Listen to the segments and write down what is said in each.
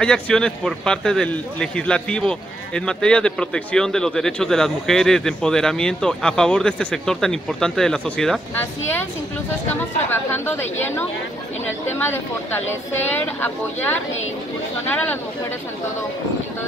hay acciones por parte del legislativo en materia de protección de los derechos de las mujeres, de empoderamiento a favor de este sector tan importante de la sociedad? Así es, incluso estamos trabajando de lleno en el tema de fortalecer, apoyar e impulsionar a las mujeres en todo,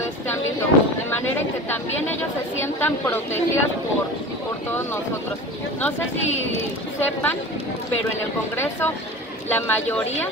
este ámbito, de manera que también ellas se sientan protegidas por, por todos nosotros. No sé si sepan, pero en el Congreso la mayoría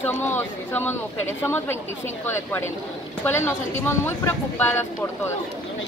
somos, somos mujeres, somos 25 de 40, cuales nos sentimos muy preocupadas por todas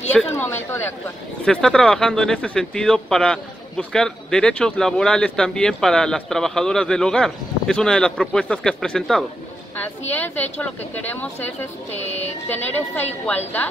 y Se- es el momento de actuar. Se está trabajando en este sentido para buscar derechos laborales también para las trabajadoras del hogar. Es una de las propuestas que has presentado. Así es, de hecho lo que queremos es este, tener esa igualdad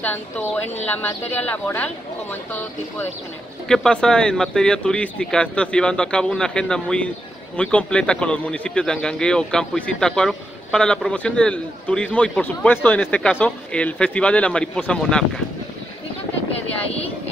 tanto en la materia laboral como en todo tipo de género. ¿Qué pasa en materia turística? Estás llevando a cabo una agenda muy, muy completa con los municipios de Angangueo, Campo y Zitácuaro para la promoción del turismo y por supuesto en este caso el Festival de la Mariposa Monarca.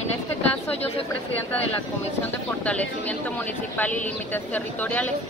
En este caso, yo soy presidenta de la Comisión de Fortalecimiento Municipal y Límites Territoriales,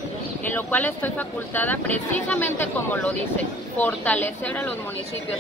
en lo cual estoy facultada precisamente como lo dice, fortalecer a los municipios.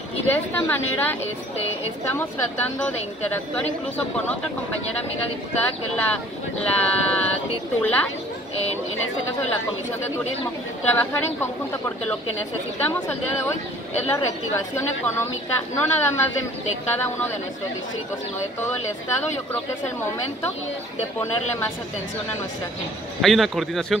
Y, de esta manera este, estamos tratando de interactuar incluso con otra compañera amiga diputada que es la, la titular en, este caso de la Comisión de Turismo, trabajar en conjunto porque lo que necesitamos el día de hoy es la reactivación económica, no nada más de, de cada uno de nuestros distritos, sino de todo el Estado. Yo creo que es el momento de ponerle más atención a nuestra gente. Hay una coordinación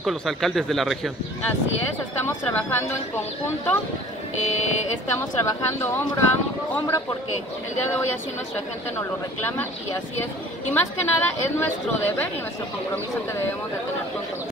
con los alcaldes de la región. Así es, estamos trabajando en conjunto, eh, estamos trabajando hombro a hombro porque el día de hoy así nuestra gente nos lo reclama y así es. Y más que nada es nuestro deber y nuestro compromiso que debemos de tener con todos.